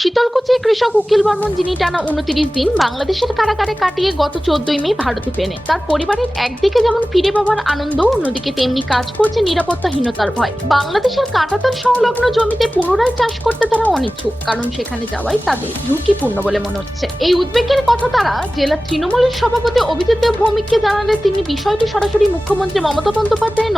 শীতলকুচি কৃষক উকিল বর্মন, যিনি টানা উনত্রিশ দিন বাংলাদেশের কারাগারে কাটিয়ে গত চোদ্দই মে ভারতে ফেনে তার পরিবারের একদিকে যেমন ফিরে পাওয়ার আনন্দ, অন্যদিকে তেমনি কাজ করছে নিরাপত্তাহীনতার ভয়। বাংলাদেশের কাটাতার সংলগ্ন জমিতে পুনরায় চাষ করতে তারা অনিচ্ছুক, কারণ সেখানে যাওয়াই তাদের ঝুঁকিপূর্ণ বলে মনে হচ্ছে। এই উদ্বেগের কথা তারা জেলা তৃণমূলের সভাপতি অভিজিৎ দেব ভৌমিককে জানালে তিনি বিষয়টি সরাসরি মুখ্যমন্ত্রী মমতা বন্দ্যোপাধ্যায়ের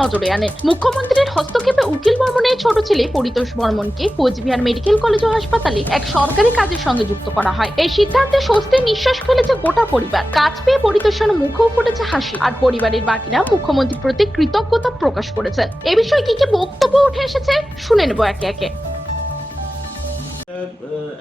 নজরে আনেন। মুখ্যমন্ত্রীর হস্তক্ষেপে উকিল বর্মনের ছোট ছেলে পরিতোষ বর্মনকে কোচবিহার মেডিকেল কলেজ ও হাসপাতালে এক সরকারি কাজের সঙ্গে যুক্ত করা হয়। এই সিদ্ধান্তে স্বস্তির নিঃশ্বাস ফেলেছে গোটা পরিবার। কাজ পেয়ে পরিতোষের মুখেও ফুটেছে হাসি। আর পরিবারের বাকিরা মুখ্যমন্ত্রীর প্রতি কৃতজ্ঞতা প্রকাশ করেছেন। এ বিষয়ে কি কি বক্তব্য উঠে এসেছে, শুনে নেব একে একে।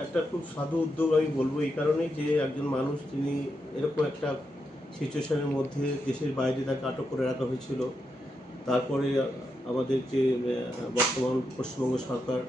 একটা খুব সাধু উদ্যোগ আমি বলব এই কারণেই যে একজন মানুষ তিনি এরকম একটা সিচুয়েশনের মধ্যে দেশের বাইরে তাকে আটক করে রাখা হয়েছিল। তারপরে আমাদের যে বর্তমান পশ্চিমবঙ্গ সরকার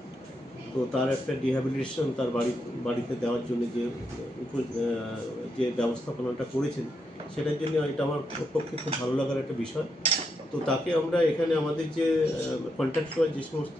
তো তার একটা ডিহ্যাবিলিটেশন তার বাড়ি, বাড়িতে দেওয়ার জন্য যে যে ব্যবস্থাপনাটা করেছেন, সেটার জন্য এটা আমার পক্ষে খুব ভালো লাগার একটা বিষয় তো তাকে আমরা এখানে আমাদের যে কন্ট্রাক্টুয়াল যে সমস্ত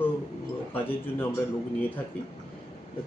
কাজের জন্য আমরা লোক নিয়ে থাকি,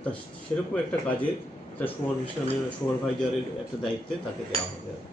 তা সেরকম একটা কাজে একটা সুপারভিশনের সুপারভাইজারের একটা দায়িত্বে তাকে দেওয়া হবে আর।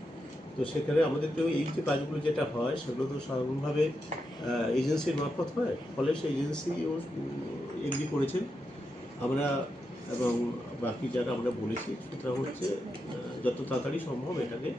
তো সেখানে আমাদের তো এই যে কাজগুলো যেটা হয় সেগুলো তো সাধারণভাবে এজেন্সির মারফত হয়। ফলে সেই এজেন্সিও এগ্রি করেছেন। আমরা এবং বাকি যারা আমরা বলেছি সেটা হচ্ছে যত তাড়াতাড়ি সম্ভব এটাকে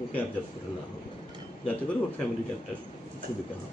ওকে অ্যাবজর্ভ করে নেওয়া হবে। যাতে করে ওর ফ্যামিলিটা একটা সুবিধা হয়।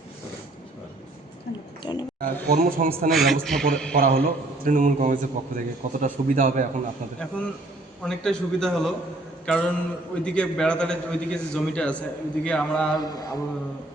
কর্মসংস্থানের ব্যবস্থা করে- করা হলো তৃণমূল কংগ্রেসের পক্ষ থেকে। কতটা সুবিধা হবে এখন আপনাদের? এখন অনেকটাই সুবিধা হলো। কারণ ওইদিকে বেড়াতারের ওইদিকে যে জমিটা আছে ওইদিকে আমরা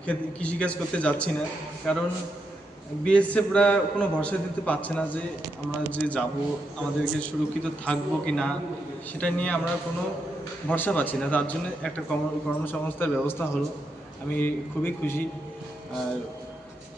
কৃষিকাজ করতে যাচ্ছি না। কারণ বিএসএফরা কোনো ভরসা দিতে পারছে না যে আমরা যে যাব আমাদেরকে সুরক্ষিত থাকব কি না সেটা নিয়ে আমরা কোনো ভরসা পাচ্ছি না। তার জন্য একটা কর্ম- কর্মসংস্থার ব্যবস্থা হলো। আমি খুবই খুশি। আর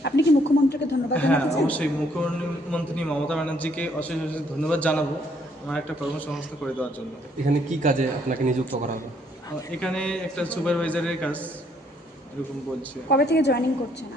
আপনি কি মুখ্যমন্ত্রীকে ধন্যবাদ হ্যাঁ অবশ্যই। মুখ্যমন্ত্রী মমতা ব্যানার্জিকে অশেষ অশেষ ধন্যবাদ জানাব। আমার একটা কর্মসংস্থা করে দেওয়ার জন্য। এখানে কি কাজে আপনাকে নিযুক্ত করা হবে? এখানে একটা সুপারভাইজারের কাজ এরকম বলছে। কবে থেকে জয়েনিং করছেন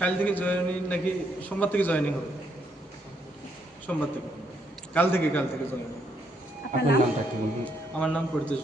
কাল থেকে জয়েনিং নাকি সোমবার থেকে জয়েনিং হবে? সোমবার থেকে। কাল থেকে কাল থেকে জয়েনিং আপনার আপনার নাম? নামটা কি বলুন? আমার নাম পরিতেশ।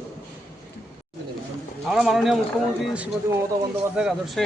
আমরা মাননীয় মুখ্যমন্ত্রী শ্রীমতী মমতা বন্দ্যোপাধ্যায়ের আদর্শে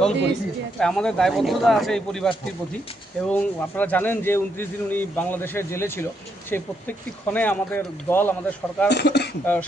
দল করি তাই আমাদের দায়বদ্ধতা আছে এই পরিবারটির প্রতি এবং আপনারা জানেন যে উনত্রিশ দিন উনি বাংলাদেশের জেলে ছিল। সেই প্রত্যেকটি ক্ষণে আমাদের দল, আমাদের সরকার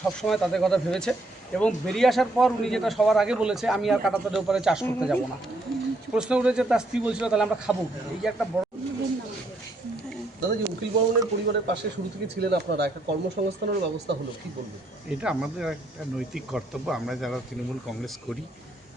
সবসময় তাদের কথা ভেবেছে এবং বেরিয়ে আসার পর উনি যেটা সবার আগে বলেছে, আমি আর কাটাতারের উপরে চাষ করতে যাব না। প্রশ্ন উঠেছে, তার স্ত্রী বলছিল, তাহলে আমরা খাব। এই যে একটা বড় দাদা যে উকিল বর্মনের পরিবারের পাশে শুরু থেকে ছিলেন আপনারা। একটা কর্মসংস্থানের ব্যবস্থা হলো, কি বলবেন? এটা আমাদের একটা নৈতিক কর্তব্য। আমরা যারা তৃণমূল কংগ্রেস করি,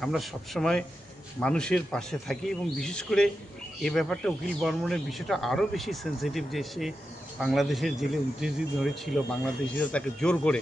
আমরা সবসময় মানুষের পাশে থাকি এবং বিশেষ করে এ ব্যাপারটা উকিল বর্মনের বিষয়টা আরও বেশি সেন্সিটিভ যে সে বাংলাদেশের জেলে উনত্রিশ দিন ধরে ছিল বাংলাদেশিরা তাকে জোর করে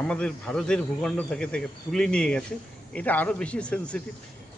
আমাদের ভারতের ভূখণ্ড থেকে তাকে তুলে নিয়ে গেছে, এটা আরও বেশি সেন্সিটিভ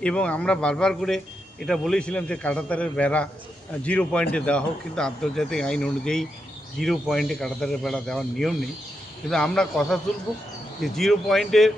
এবং আমরা বারবার করে এটা বলেছিলাম যে কাঁটাতারের বেড়া জিরো পয়েন্টে দেওয়া হোক, কিন্তু আন্তর্জাতিক আইন অনুযায়ী জিরো পয়েন্টে কাঁটাতারের বেড়া দেওয়ার নিয়ম নেই। কিন্তু আমরা কথা তুলব যে জিরো পয়েন্টের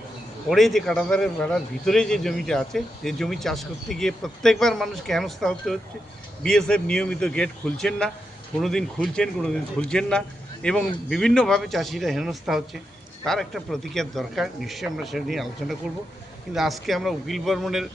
পরে যে কাঁটাতারের বেড়ার ভিতরে যে জমিটা আছে, যে জমি চাষ করতে গিয়ে প্রত্যেকবার মানুষকে হেনস্থা হতে হচ্ছে। বিএসএফ নিয়মিত গেট খুলছেন না কোনো দিন খুলছেন কোনো দিন খুলছেন না, এবং বিভিন্নভাবে চাষিরা হেনস্থা হচ্ছে। তার একটা প্রতিক্রিয়ার দরকার, নিশ্চয়ই আমরা সেটা নিয়ে আলোচনা করব। কিন্তু আজকে আমরা উকিল বর্মনের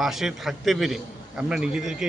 পাশে থাকতে পেরে আমরা নিজেদেরকে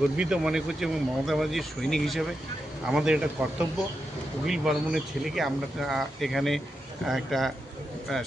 গর্বিত মনে করছি এবং মমতা ব্যানার্জির সৈনিক হিসেবে আমাদের এটা কর্তব্য। উকিল বর্মনের ছেলেকে আমরা এখানে একটা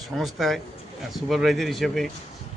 সংস্থায় সুপারভাইজার হিসেবে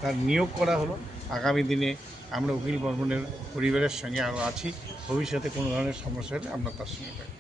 তার নিয়োগ করা হলো। আগামী দিনে আমরা উকিল বর্মনের পরিবারের সঙ্গে আরও আছি। ভবিষ্যতে কোনো ধরনের সমস্যা হলে আমরা তার সঙ্গে থাকব।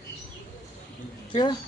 ঠিক আছে?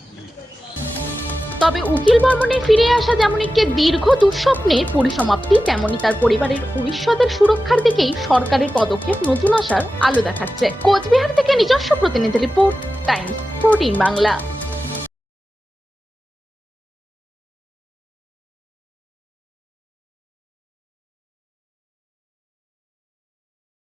তবে উকিল বর্মনের ফিরে আসা যেমন একটি দীর্ঘ দুঃস্বপ্নের পরিসমাপ্তি, তেমনি তার পরিবারের ভবিষ্যতের সুরক্ষার দিকেই সরকারের পদক্ষেপ নতুন আসার আলো দেখাচ্ছে। কোচবিহার থেকে নিজস্ব প্রতিনিধি রিপোর্ট, টাইমস, ফোরটিন বাংলা।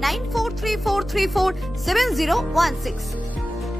9434347016.